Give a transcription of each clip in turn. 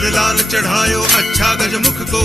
लाल चढ़ायो अच्छा गज मुख को।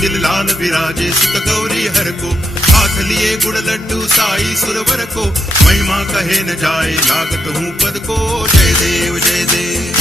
दिल लाल विराजे सुत गौरी हर को। हाथ लिए गुड़ लड्डू साई सुरवर को। महिमा कहे न जाए लागत हूँ पद को। जय देव जय देव।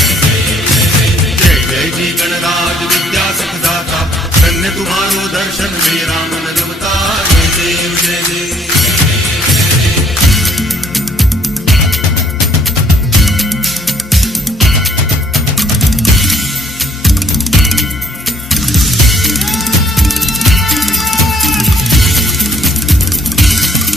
जय जय जी गणराज विद्या सुखदाता। धन्य तुम्हारो दर्शन, मेरा मन रमता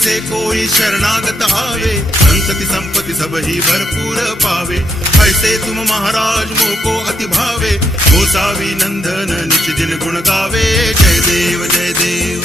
जिनसे कोई शरणागत आवे। संतति संपत्ति सब ही भरपूर पावे। ऐसे तुम महाराज मोको अति भावे गोसावी नंदन निश दिन गुण गावे। जय देव जय देव।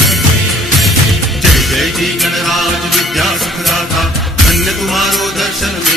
जय जय जी गणराज विद्या सुखदाता। धन्य तुम्हारो दर्शन में।